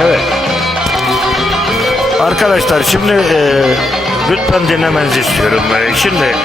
Evet. Arkadaşlar şimdi e, lütfen dinlemenizi istiyorum. E, şimdi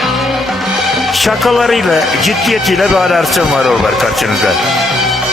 şakalarıyla, ciddiyetiyle bir alersim var Olbar karşınızda.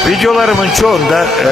Videolarımın çoğunda e,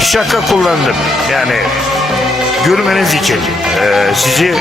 şaka kullandım. Yani gülmeniz için, e, sizi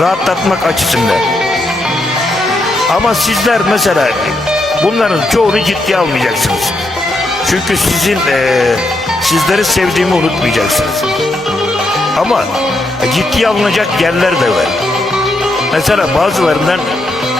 rahatlatmak açısından. Ama sizler mesela bunların çoğunu ciddiye almayacaksınız. Çünkü sizin e, sizleri sevdiğimi unutmayacaksınız. Ama ciddiye alınacak yerler de var. Mesela bazılarından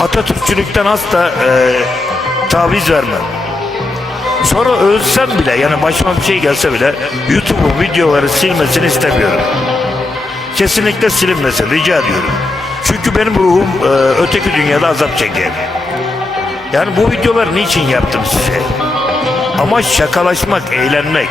Atatürkçülükten asla e, taviz vermem. Sonra ölsem bile yani başıma bir şey gelse bile YouTube'un videoları silmesini istemiyorum. Kesinlikle silinmesin rica ediyorum. Çünkü benim ruhum e, öteki dünyada azap çeker. Yani bu videoları niçin yaptım size? Ama şakalaşmak, eğlenmek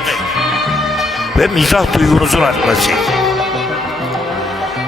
ve mizah duygunuzun artması.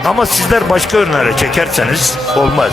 Ama sizler başka yönlere çekerseniz olmaz.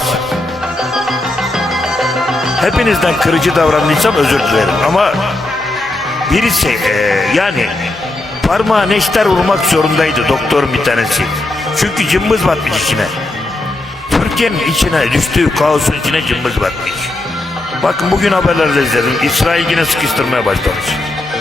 Hepinizden kırıcı davrandıysam özür dilerim ama birisi e, yani parmağı neşter vurmak zorundaydı doktorun bir tanesi. Çünkü cımbız batmış içine. Türkiye'nin içine düştüğü kaosun içine cımbız batmış. Bakın bugün haberlerde izledim. İsrail yine sıkıştırmaya başlamış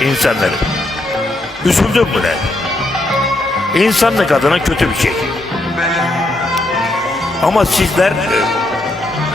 insanları. Üzüldüm buna. İnsanlık adına kötü bir şey. Ama sizler e,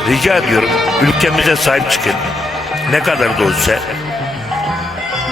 rica ediyorum ülkemize sahip çıkın. Ne kadar da olsa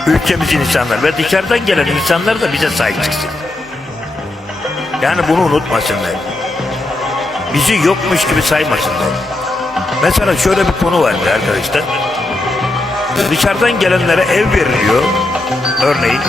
ülkemizin insanlar ve dışarıdan gelen insanlar da bize sahip çıksın. Yani bunu unutmasınlar. Bizi yokmuş gibi saymasınlar. Mesela şöyle bir konu vardı arkadaşlar. Dışarıdan gelenlere ev veriliyor. Örneğin.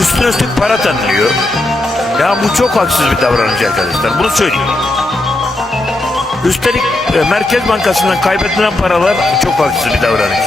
Üstüne üstlük para tanınıyor. Ya bu çok haksız bir davranış arkadaşlar. Bunu söyleyeyim. Üstelik e, Merkez Bankası'ndan kaybedilen paralar çok haksız bir davranış.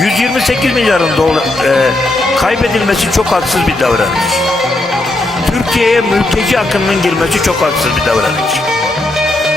128 milyarın dolar e, kaybedilmesi çok haksız bir davranış. Türkiye'ye mülteci akınının girmesi çok haksız bir davranış.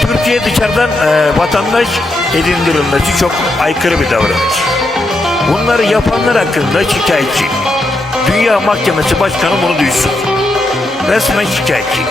Türkiye dışarıdan e, vatandaş edindirilmesi çok aykırı bir davranış. Bunları yapanlar hakkında şikayetçi. Dünya Mahkemesi Başkanı bunu duysun. Resmen şikayetçi.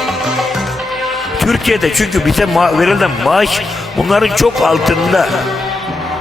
Türkiye'de çünkü bize ma- verilen maaş bunların çok altında.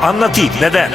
Anlatayım neden?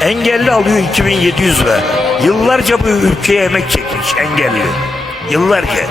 Engelli alıyor 2700 lira. Yıllarca bu ülkeye emek çekmiş engelli. Yıllarca.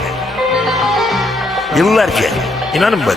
Yıllarca. İnanın bana.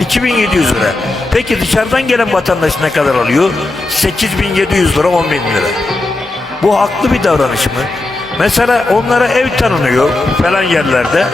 2700 lira. Peki dışarıdan gelen vatandaş ne kadar alıyor? 8700 lira 10 bin lira. Bu haklı bir davranış mı? Mesela onlara ev tanınıyor falan yerlerde.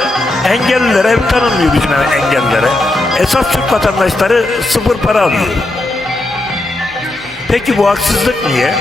Engellilere ev tanınmıyor bizim engellilere. Esas Türk vatandaşları sıfır para alıyor. Peki bu haksızlık niye?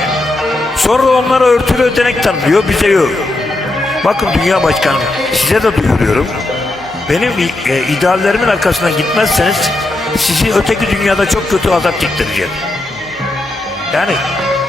Sonra onlara örtülü ödenek tanınıyor, bize yok. Bakın Dünya Başkanı, size de duyuruyorum. Benim e, ideallerimin arkasına gitmezseniz sizi öteki dünyada çok kötü azap çektireceğim. Yani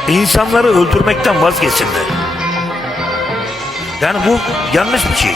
insanları öldürmekten vazgeçsinler. Yani bu yanlış bir şey.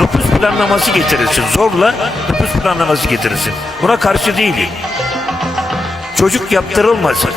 Nüfus planlaması getirilsin. Zorla nüfus planlaması getirilsin. Buna karşı değilim. Çocuk yaptırılmasın.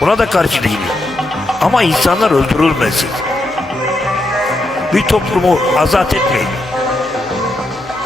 Buna da karşı değilim. Ama insanlar öldürülmesin. Bir toplumu azat etmeyin.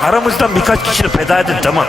Aramızdan birkaç kişini feda edin tamam.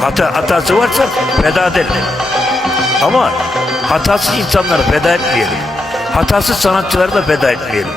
Hata, hatası varsa feda edelim. Ama hatasız insanları feda etmeyelim. Hatasız sanatçıları da feda etmeyelim.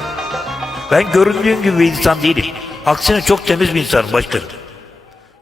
Ben göründüğüm gibi bir insan değilim. Aksine çok temiz bir insanım başkanım.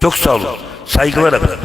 Çok sağ olun. Saygılar efendim.